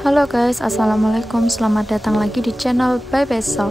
Halo guys, assalamualaikum. Selamat datang lagi di channel By Besok.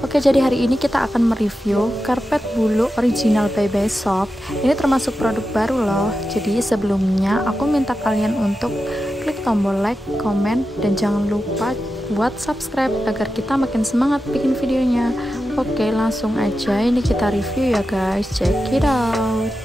Oke, jadi hari ini kita akan mereview karpet bulu original By Besok. Ini termasuk produk baru loh. Jadi sebelumnya aku minta kalian untuk klik tombol like, komen, dan jangan lupa buat subscribe agar kita makin semangat bikin videonya. Oke, langsung aja ini kita review ya guys. Check it out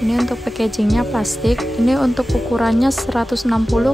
ini untuk packagingnya plastik ini untuk ukurannya 160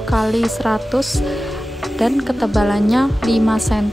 kali 100 dan ketebalannya 5 cm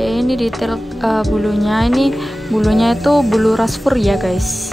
oke ini detail uh, bulunya. Ini bulunya itu bulu rasfur ya guys.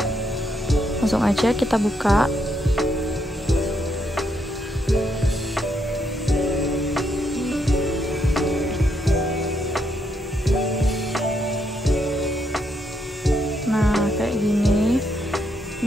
Langsung aja kita buka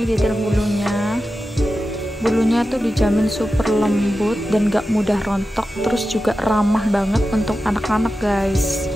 ini detail bulunya. Bulunya tuh dijamin super lembut dan gak mudah rontok terus juga ramah banget untuk anak-anak guys.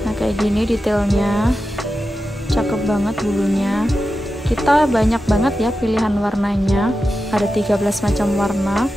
Nah kayak gini detailnya. Cakep banget bulunya. Kita banyak banget ya pilihan warnanya. Ada 13 macam warna.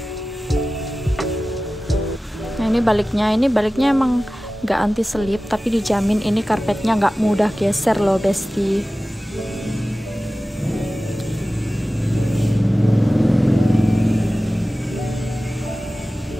Nah ini baliknya. Ini baliknya emang gak anti selip tapi dijamin ini karpetnya gak mudah geser loh bestie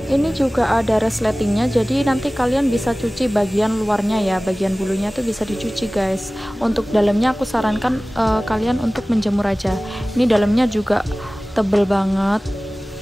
ini juga ada resletingnya jadi nanti kalian bisa cuci bagian luarnya ya bagian bulunya tuh bisa dicuci guys. Untuk dalamnya aku sarankan uh, kalian untuk menjemur aja. Ini dalamnya juga tebel banget.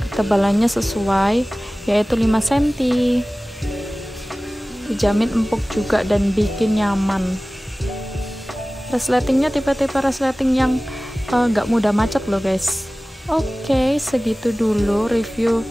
Ketebalannya sesuai yaitu 5 cm dijamin empuk juga dan bikin nyaman. Resletingnya tipe-tipe resleting yang uh, gak mudah macet loh guys. Oke okay, segitu dulu review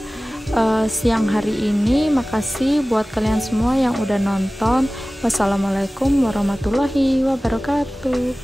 uh, siang hari ini. Makasih buat kalian semua yang udah nonton. Wassalamualaikum warahmatullahi wabarakatuh.